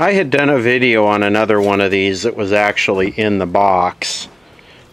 I had done a video on another one of these that was actually in the box.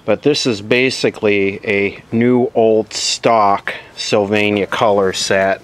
But this is basically a new old stock Sylvania color set.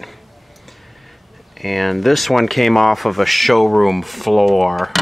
And this one came off of a showroom floor.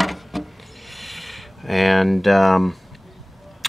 And um,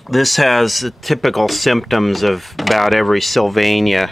this has the typical symptoms of about every Sylvania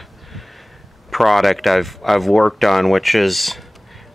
product I've, I've worked on, which is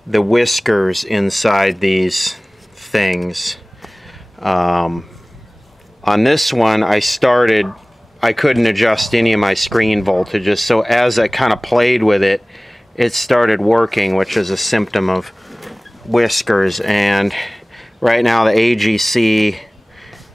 the whiskers inside these things. Um, on this one, I started, I couldn't adjust any of my screen voltages, so as I kind of played with it, it started working, which is a symptom of whiskers. And right now the AGC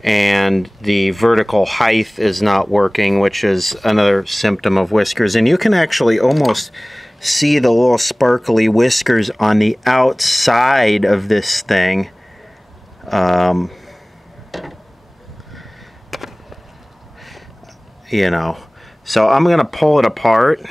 and the vertical height is not working, which is another symptom of whiskers. And you can actually almost see the little sparkly whiskers on the outside of this thing. Um, you know, so I'm going to pull it apart.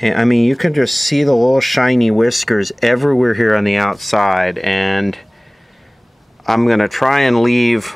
And, I mean, you can just see the little shiny whiskers everywhere here on the outside. And I'm going to try and leave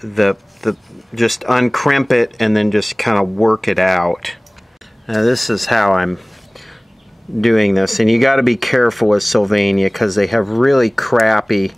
the, the, just uncrimp it and then just kind of work it out. Now this is how I'm doing this and you got to be careful with Sylvania because they have really crappy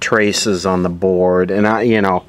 traces on the board and I you know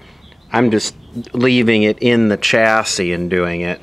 I'm just leaving it in the chassis and doing it.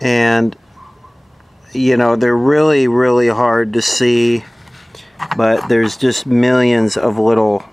And you know they're really really hard to see but there's just millions of little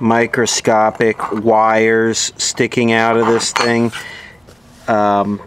microscopic wires sticking out of this thing. Um,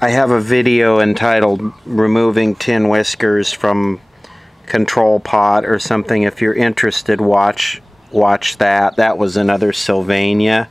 I have a video entitled removing tin whiskers from control pot or something. If you're interested watch watch that. That was another Sylvania.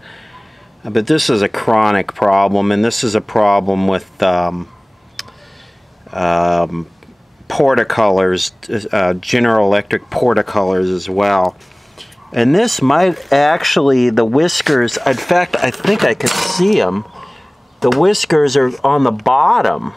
But this is a chronic problem and this is a problem with um, um, portacolors uh, General Electric portacolors as well. And this might actually the whiskers in fact I think I could see them the whiskers are on the bottom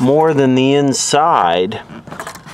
more than the inside.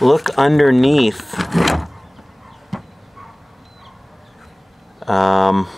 Look underneath. Um,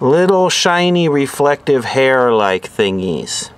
little shiny reflective hair like thingies.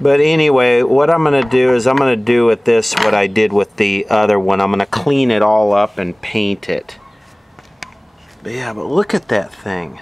But anyway, what I'm going to do is I'm going to do with this what I did with the other one. I'm going to clean it all up and paint it. But yeah, but look at that thing.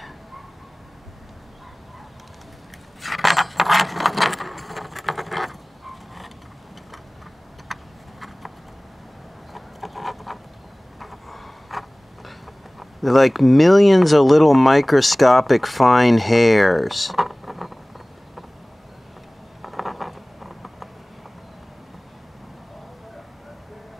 They're like millions of little microscopic fine hairs.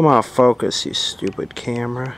Come on, focus, you stupid camera.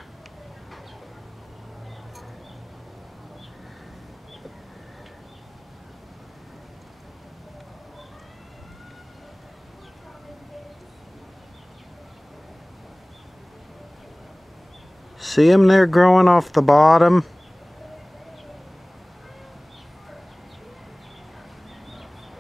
See them there growing off the bottom?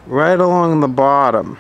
Right along the bottom.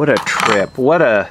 What a trip. What a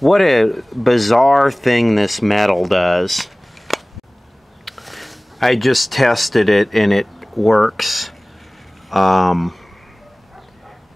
what a bizarre thing this metal does. I just tested it and it works. Um,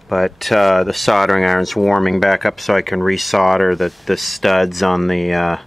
but uh, the soldering iron's warming back up so I can resolder the, the studs on the uh,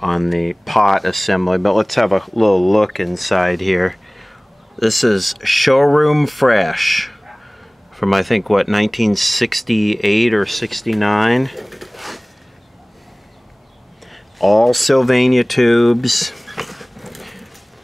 on the pot assembly. But let's have a little look inside here. This is showroom fresh from I think what 1968 or 69 all Sylvania tubes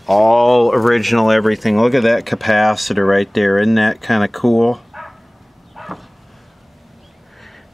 all original everything. Look at that capacitor right there. Isn't that kind of cool?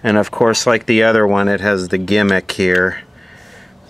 And of course like the other one it has the gimmick here.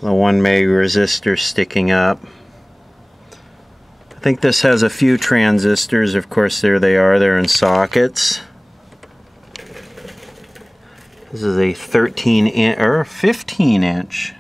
The 1 meg resistor sticking up think this has a few transistors. Of course, there they are. They're in sockets. This is a 13 inch or 15 inch.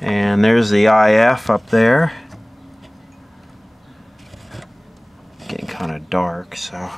And there's the IF up there. Getting kind of dark, so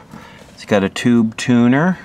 it's got a tube tuner.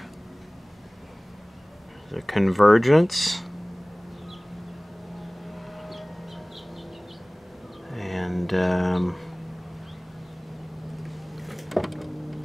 There's a convergence. And um,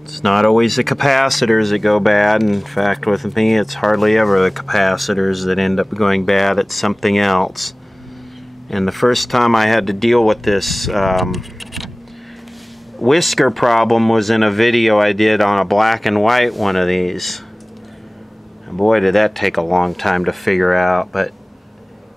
it's not always the capacitors that go bad. In fact, with me, it's hardly ever the capacitors that end up going bad. It's something else. And the first time I had to deal with this um, whisker problem was in a video I did on a black and white one of these. And boy, did that take a long time to figure out. But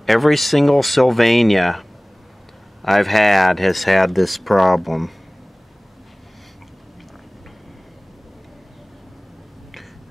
every single Sylvania I've had has had this problem.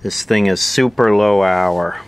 This thing is super low hour.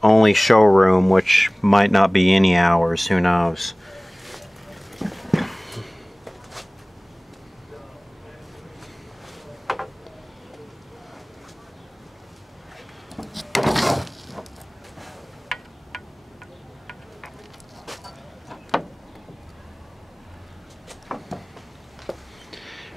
Only showroom, which might not be any hours, who knows.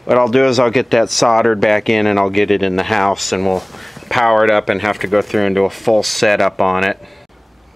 What I'll do is I'll get that soldered back in and I'll get it in the house and we'll power it up and have to go through and do a full setup on it.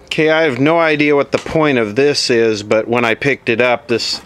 Okay, I have no idea what the point of this is, but when I picked it up, this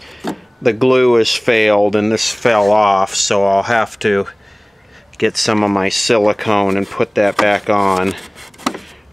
the glue has failed and this fell off, so I'll have to get some of my silicone and put that back on.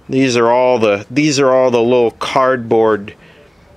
These are all the these are all the little cardboard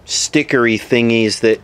stickery thingies that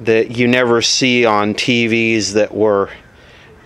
that you never see on TVs that were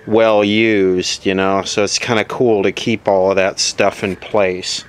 well used, you know, so it's kind of cool to keep all of that stuff in place.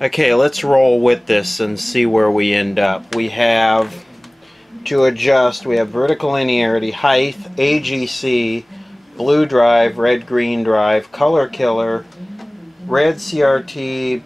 Okay, let's roll with this and see where we end up. We have to adjust, we have vertical linearity, height, AGC, blue drive, red green drive, color killer, red CRT,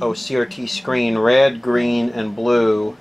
oh CRT screen, red, green, and blue,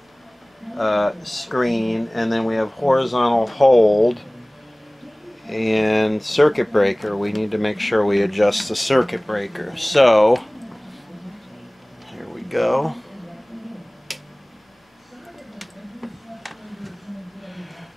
uh, screen and then we have horizontal hold and circuit breaker. We need to make sure we adjust the circuit breaker. So here we go.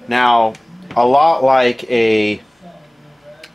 Now a lot like a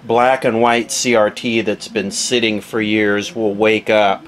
black and white CRT that's been sitting for years will wake up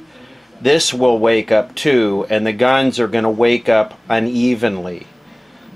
this will wake up too and the guns are going to wake up unevenly.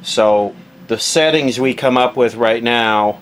So the settings we come up with right now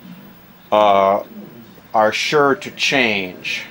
uh, are sure to change.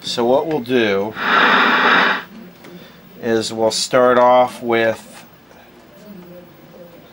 So what we'll do is we'll start off with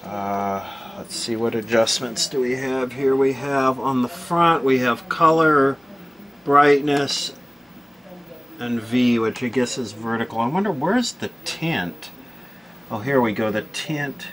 uh, let's see what adjustments do we have here? We have on the front we have color brightness and V, which I guess is vertical. I wonder where's the tint? Oh, here we go. The tint.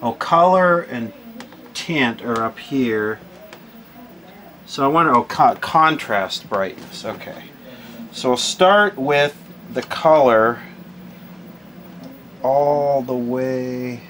Oh, color and tint are up here. So I wonder, oh, co contrast brightness. Okay. So we'll start with the color all the way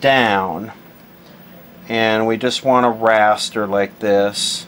down. And we just want a raster like this.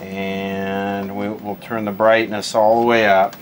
And we, will turn the brightness all the way up.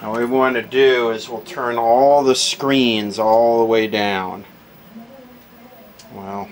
Now what we want to do is we'll turn all the screens all the way down. Well,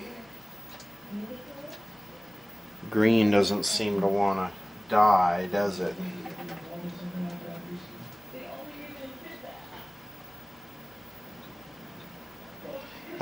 green doesn't seem to want to die, does it?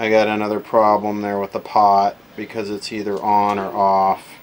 I got another problem there with the pot because it's either on or off.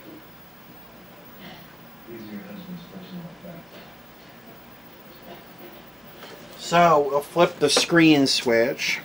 So we'll flip the screen switch.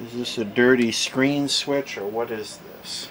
Is this a dirty screen switch or what is this?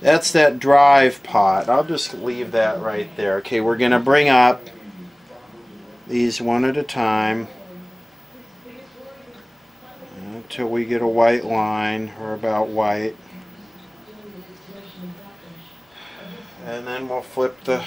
That's that drive pot. I'll just leave that right there. Okay, we're going to bring up these one at a time. Until we get a white line or about white. And then we'll flip the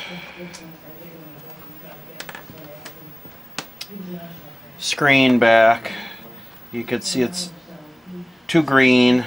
screen back. You can see it's too green.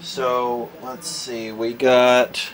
So let's see we got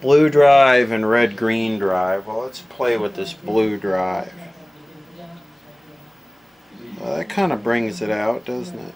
blue drive and red green drive. Well, let's play with this blue drive. Well, that kind of brings it out, doesn't it?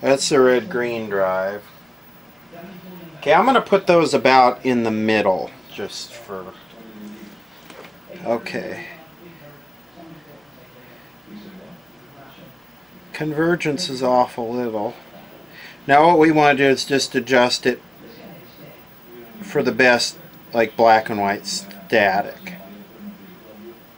That's the red green drive. Okay, I'm going to put those about in the middle just for. Okay. Convergence is off a little. Now what we want to do is just adjust it for the best like black and white static.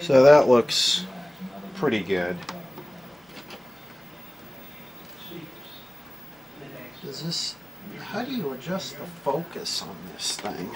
So that looks pretty good. Does this, how do you adjust the focus on this thing?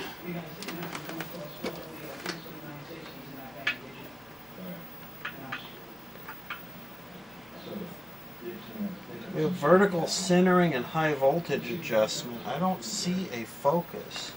We have vertical centering and high voltage adjustment. I don't see a focus.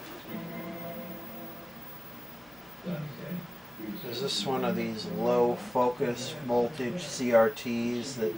Is this one of these low focus voltage CRTs that...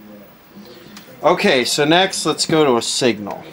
Okay, so next let's go to a signal.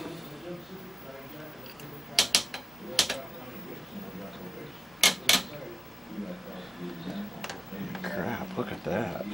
Crap, look at that.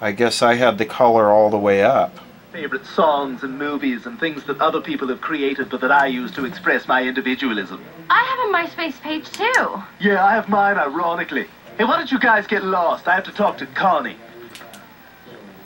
I guess I had the color all the way up. Favorite songs and movies and things that other people have created but that I use to express my individualism. I have a MySpace page too. Yeah, I have mine ironically. Hey, why don't you guys get lost? I have to talk to Connie.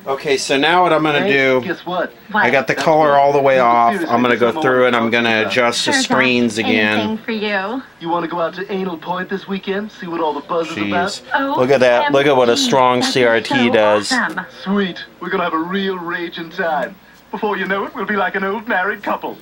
Okay, so now what I'm going to Hey, do, Guess what? I got the color all the way off. I'm going to go through and I'm going to adjust the screens again. Anything for you. You want to go out to Anal Point this weekend? See what all the buzz is about? Oh, Look at that. Look at what a strong that is CRT so does. awesome. Sweet. We're gonna have a real raging time. Before you know it, we'll be like an old married couple.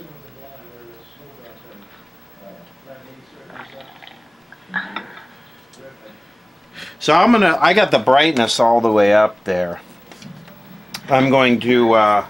So I'm going to, I got the brightness all the way up there. I'm going to, uh,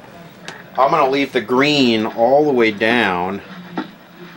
I'm going to leave the green all the way down.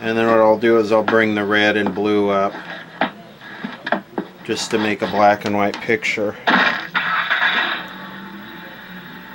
And then what I'll do is I'll bring the red and blue up. Just to make a black and white picture.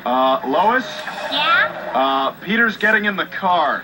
Uh, Lois? Yeah? Uh, Peter's getting in the car.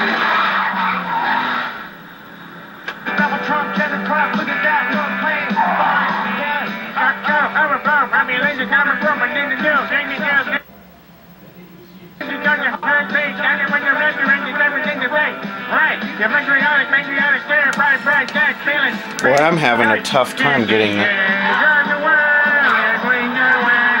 Boy, I'm having a tough time getting that. Turn the world, yes, we know it.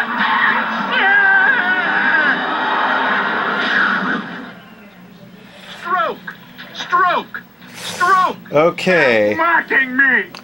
Stroke! Stroke! Stroke! Okay. Mocking me.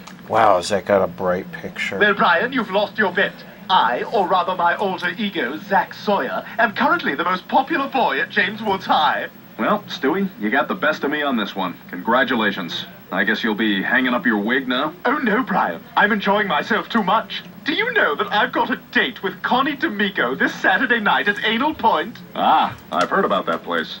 Wow, has that got a bright picture? Well, Brian, you've lost your bet. I, or rather my alter ego, Zack Sawyer, am currently the most popular boy at James Woods High. Well, Stewie, you got the best of me on this one. Congratulations. I guess you'll be hanging up your wig now? Oh no, Brian. I'm enjoying myself too much. Do you know that I've got a date with Connie D'Amico this Saturday night at Anal Point? Ah, I've heard about that place.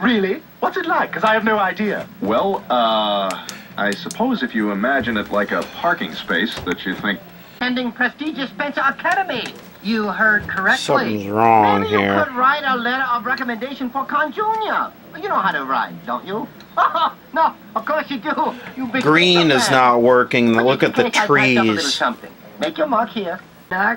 Really? What's it like? Because I have no idea. Well, uh, I suppose if you imagine it like a parking space that you think, attending prestigious Spencer Academy. You heard correctly. Something's wrong Maybe you could write a letter of recommendation for Con Jr. You know how to write, don't you? no, of course you do. You big Green is man. not working. But Look at the can type up a little trees. something. Make your mark here. I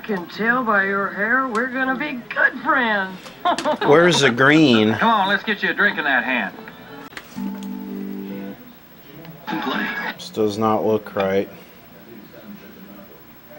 can tell by your hair we're gonna be good friends. Where's the green? Come on, let's get you a drink in that hand. This does not look right.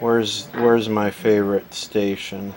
Where's Where's my favorite station?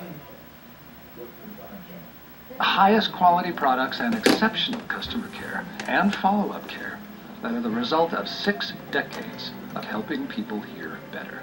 highest quality products and exceptional customer care and follow-up care that are the result of six decades of helping people hear better.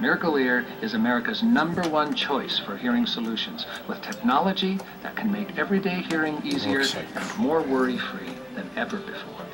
Miracle Ear is America's number one choice for hearing solutions with technology that can make everyday hearing easier like- and more worry-free than ever before.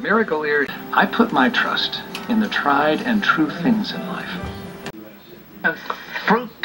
Miracle Ear, I put my trust in the tried and true things in life.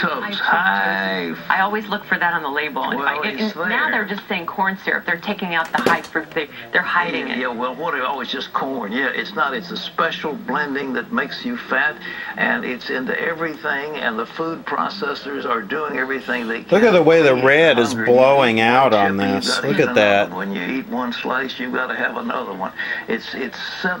Fructose high. I always look for that on the label. Well, I- and- it's and now they're just saying corn syrup. They're taking out the high fruit. They, they're hiding Yeah, it. yeah, well, what are it's just corn? Yeah, it's not. It's a special blending that makes you fat, and it's into everything. And the food processors are doing everything they can. Look at the way the red is blowing out on this. Look at that. one. When you eat one slice, you've got to have another one. It's it's set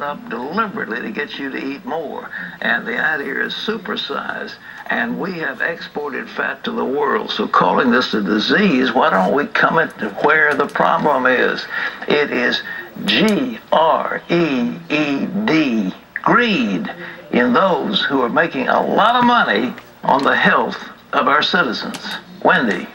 up deliberately to get you to eat more. And the idea is supersize. And we have exported fat to the world. So calling this a disease, why don't we come at where the problem is? It is G R E E D, greed, in those who are making a lot of money on the health of our citizens. Wendy.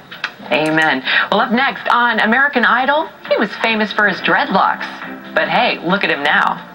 Amen. Well, up next on American Idol, he was famous for his dreadlocks. But hey, look at him now.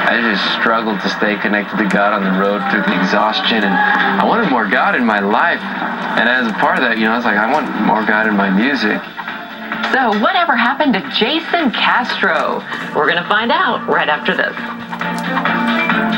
I just struggled to stay connected to God on the road through the exhaustion, and I wanted more God in my life. And as a part of that, you know, I was like, I want more God in my music. So, whatever happened to Jason Castro? We're going to find out right after this.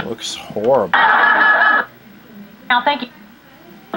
Looks horrible. Now, thank you.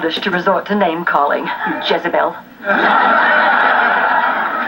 Wish to resort to name calling. Jezebel.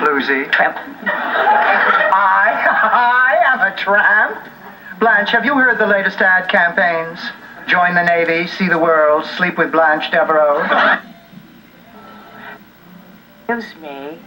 Floozy. Tramp. I, I am a tramp. Blanche, have you heard the latest ad campaigns? Join the Navy, see the world, sleep with Blanche Devereaux. Gives me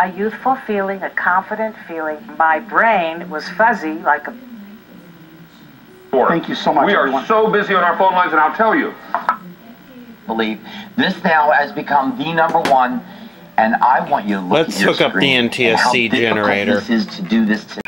a youthful feeling, a confident feeling. My brain was fuzzy like a Thank you so much, We are everyone. so busy on our phone lines, and I'll tell you. believe this now has become the number one, and I want you to look Let's at your hook up the screen and how NTSC generator. This is to do this. To-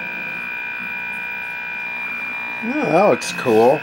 Oh, that looks cool.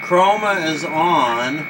Chroma is on.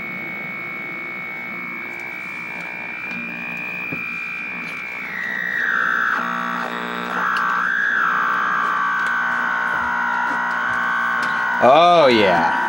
Oh yeah.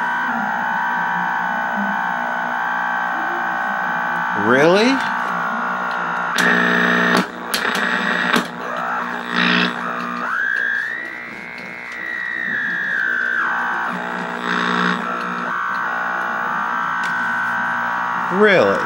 Really?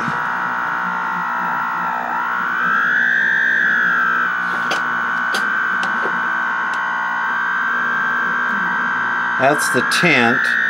That's the tint.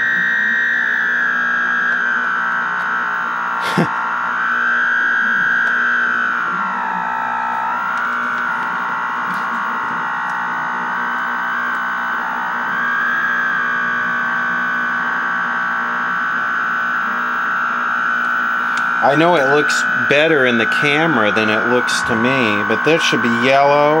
I know it looks better in the camera than it looks to me, but this should be yellow.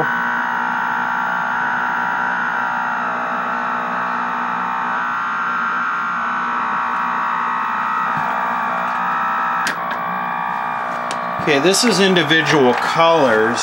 Okay, this is individual colors.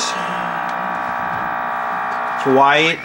It's white.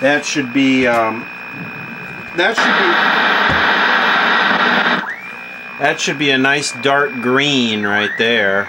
That should be, um, that should be, that should be a nice dark green right there.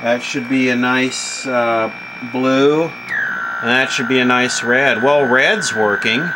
That should be a nice uh, blue. And that should be a nice red. Well, red's working.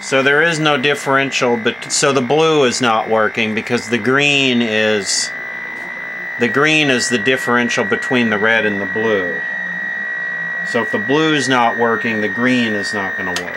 So there is no differential, but so the blue is not working because the green is the green is the differential between the red and the blue. So if the blue is not working, the green is not going to work.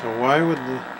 So why would the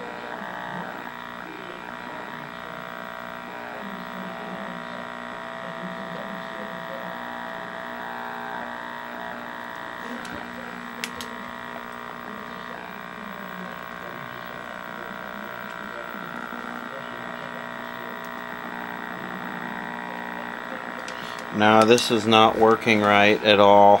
No, this is not working right at all.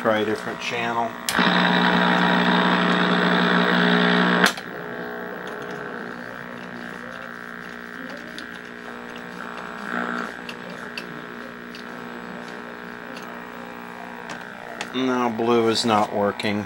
Try a different channel. No, blue is not working.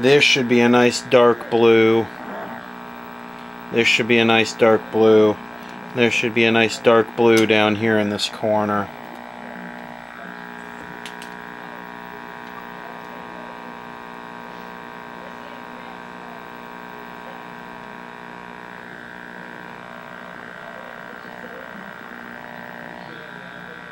This should be a nice dark blue. This should be a nice dark blue. There should be a nice dark blue down here in this corner.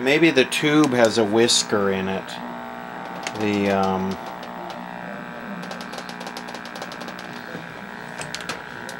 Maybe the tube has a whisker in it. The um,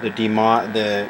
the demo the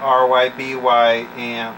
RYBY amp.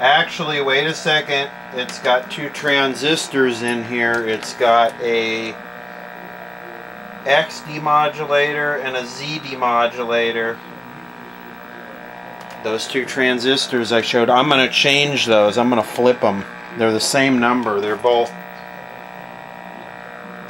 Actually, wait a second. It's got two transistors in here. It's got a X demodulator and a Z demodulator. Those two transistors I showed, I'm going to change those. I'm going to flip them. They're the same number. They're both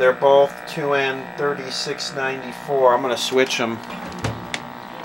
they're both 2N3694. I'm going to switch them.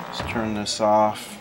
Let's turn this off.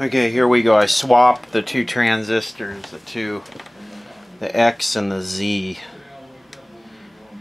Okay, here we go. I swapped the two transistors, the two, the X and the Z.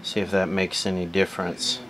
See if that makes any difference.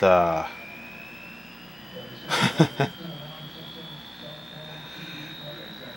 The?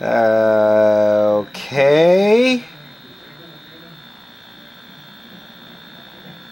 uh, okay.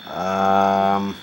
Um.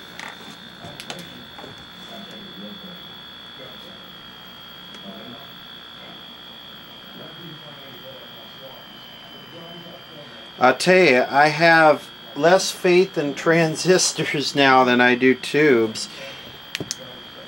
I'll tell you, I have less faith in transistors now than I do tubes.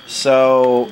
So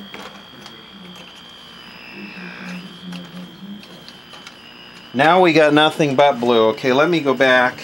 now we got nothing but blue. Okay, let me go back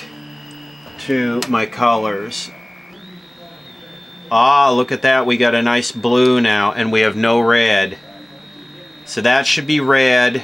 to my colors. Ah, look at that. We got a nice blue now and we have no red. So that should be red,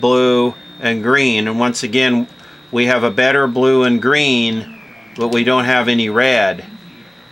blue, and green. And once again, we have a better blue and green, but we don't have any red.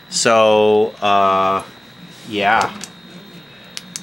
So, uh, yeah.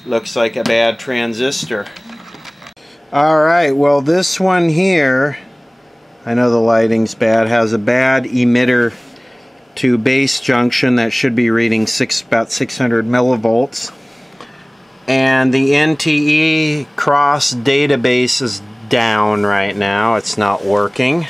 Looks like a bad transistor. Alright, well this one here, I know the lighting's bad, has a bad emitter to base junction that should be reading six about 600 millivolts. And the NTE cross database is down right now. It's not working.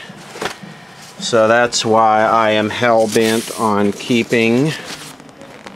So that's why I am hell-bent on keeping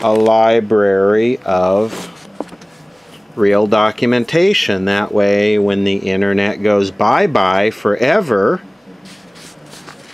a library of real documentation. That way, when the internet goes bye-bye forever,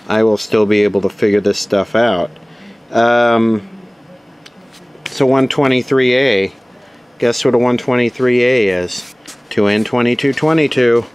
I will still be able to figure this stuff out. Um, a 123A. Guess what a 123A is? 2N2222.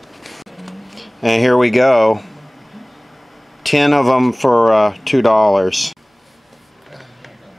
And here we go. 10 of them for uh, $2.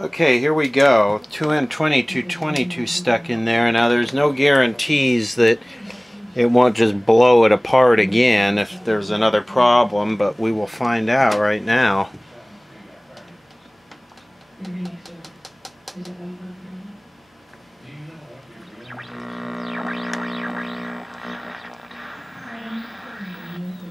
Okay, here we go. 2N2222 stuck in there. Now there's no guarantees that it won't just blow it apart again if there's another problem, but we will find out right now.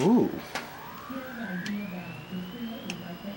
Ooh.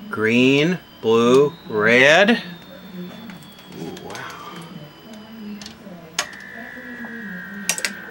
Green, blue, red. Wow.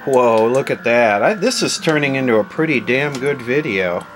Whoa, look at that. I, this is turning into a pretty damn good video,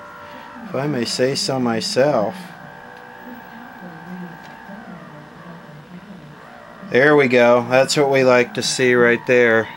if I may say so myself. There we go. That's what we like to see right there.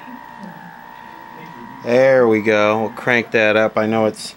There we go. We'll crank that up. I know it's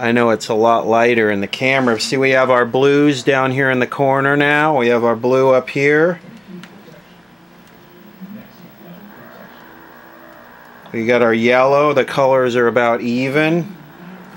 I know it's a lot lighter in the camera. See, we have our blues down here in the corner now. We have our blue up here. We got our yellow. The colors are about even.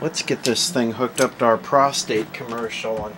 Let's get this thing hooked up to our prostate commercial. And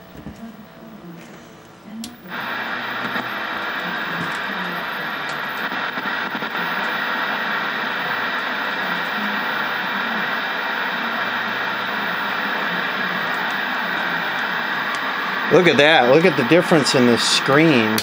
Look at that. Look at the difference in the screen.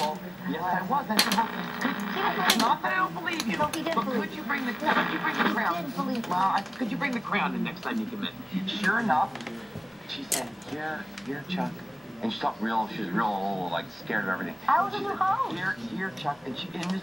Yes, I was. I said, well, not that I don't believe you. Could you bring the could you bring the crown? Well, could you bring the crown the next time you come in? Sure enough, she said, here, here, Chuck. And she talked real, she was real, like, scared of everything. I was in the house. Here, here, Chuck. And she, in this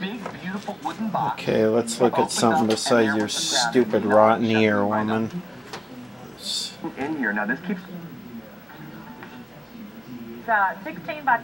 big, beautiful wooden box. Okay, let's look at something besides your stupid rotten ear, woman. In here. Now, this keeps It's uh, 16 by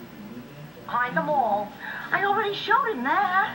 behind the wall. I already showed him that.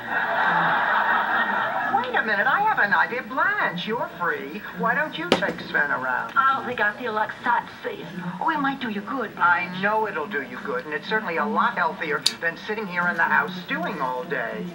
Wait a minute, I have an idea. Blanche, you're free. Why don't you take Sven around? I don't think I feel like sightseeing. Oh, it might do you good. I know it'll do you good, and it's certainly a lot healthier than sitting here in the house stewing all day.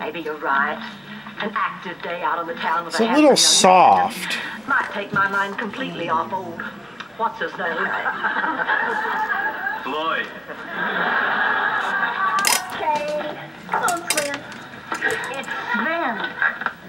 Maybe you're right. An active day out on the town with It's a a little soft. Might take my mind completely off old. What's his name? Floyd. Okay. Come on, Sven. It's Sven.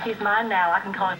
He's mine now. I can call him.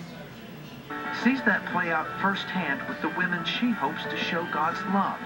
Sees that play out firsthand with the women she hopes to show God's love.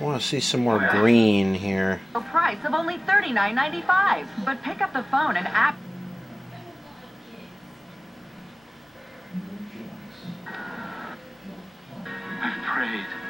I want to see some more green here. A price of only $39.95. But pick up the phone and act.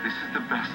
This is the best.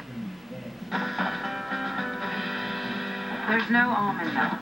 There's no almond milk.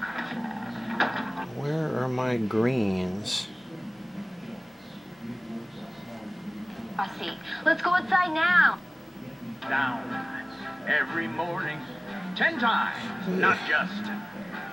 Where are my greens? I see. Let's go outside now. Down every morning, ten times, not just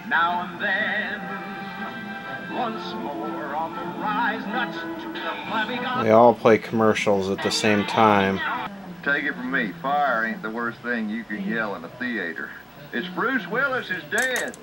now and then. Once more on the rise, nuts to the flabby. They all play commercials at the same time. Take it from me, fire ain't the worst thing you can yell in a theater. It's Bruce Willis is dead.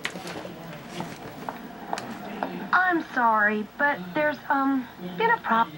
I'm sorry, but there's, um, been a problem.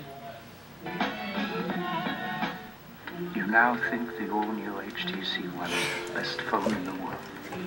You now think the all-new HTC One is the best phone in the world.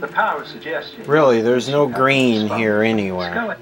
The power of suggestion. Really, there's no green here anywhere.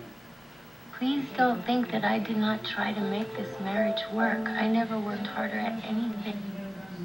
Please don't think that I did not try to make this marriage work. I never worked harder at anything.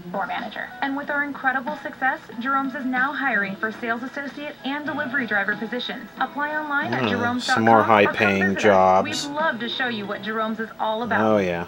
Store manager. And with our incredible success, Jerome's is now hiring for sales associate and delivery driver positions. Apply online at Hmm, jerome's.com. some more or come high-paying visit us. jobs. We'd love to show you what Jerome's is all about. Oh yeah.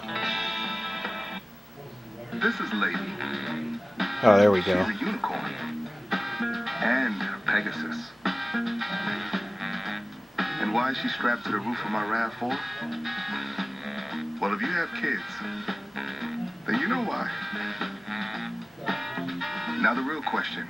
This is Lady. Oh, there we go. She's a unicorn. And a Pegasus. And why is she strapped to the roof of my RAV4? Well, if you have kids, then you know why. Now the real question.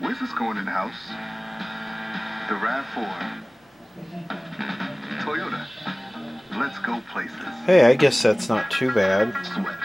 Where's this going in the house? The RAV4. Toyota. Let's go places. Hey, I guess that's not too bad. Sweat.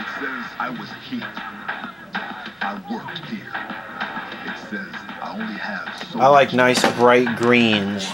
It says I was here. I worked here. It says I only have so I like nice bright greens.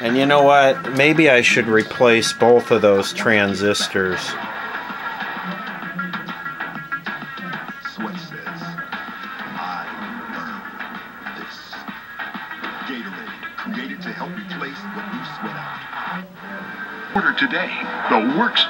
And you know what? Maybe I should replace both of those transistors.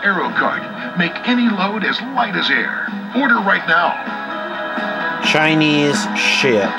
The Works Make any load as light as air. Order right now. Chinese shit.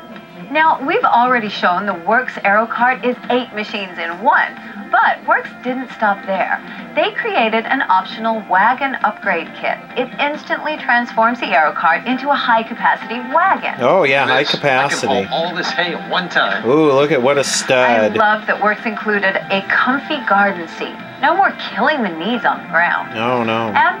Now, we've already shown the WORX AeroCart is eight machines in one, but WORX didn't stop there. They created an optional wagon upgrade kit. It instantly transforms the AeroCart into a high-capacity wagon. Oh yeah, high I can capacity. haul all this hay at one time. Ooh, look at what a stud. I love that WORX included a comfy garden seat. No more killing the knees on the ground. No, no. And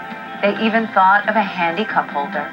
they even thought of a handy cup holder.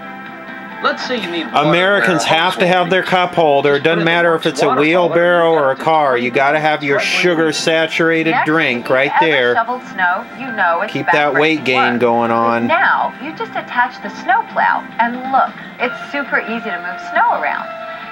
Let's say you need water Americans for a have to have their cup holder. It doesn't matter if it's a wheelbarrow or a car. You got to have your sugar saturated Next, drink right there. snow, you know it's Keep that weight gain going on. Now, you just attach the snow plow, and look, it's super easy to move snow around.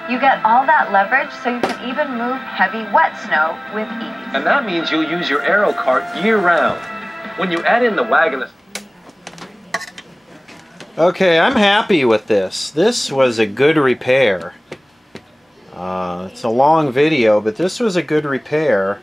You get all that leverage so you can even move heavy wet snow with ease. And that means you'll use your AeroCart year round. When you add in the wagon, Okay, I'm happy with this. This was a good repair. Uh, it's a long video, but this was a good repair.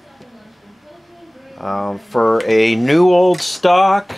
Um, for a new old stock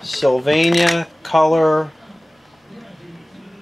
Sylvania color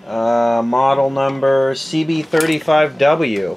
uh, model number CB35W.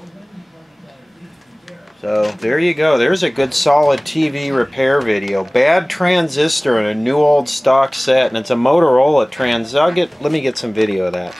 So there you go. There's a good solid TV repair video. Bad transistor in a new old stock set, and it's a Motorola trans. I'll get. Let me get some video of that.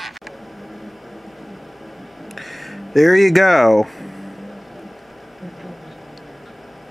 There you go.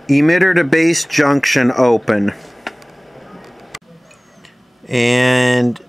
Emitter to base junction open. And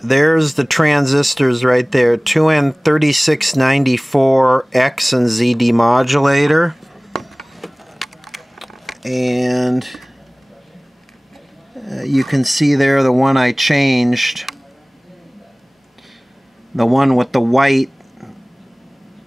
there's the transistors right there. 2N3694 X and Z demodulator. And uh, you can see there the one I changed. The one with the white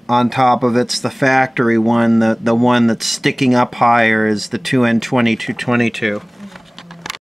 on top of it's the factory one. The, the one that's sticking up higher is the 2N2222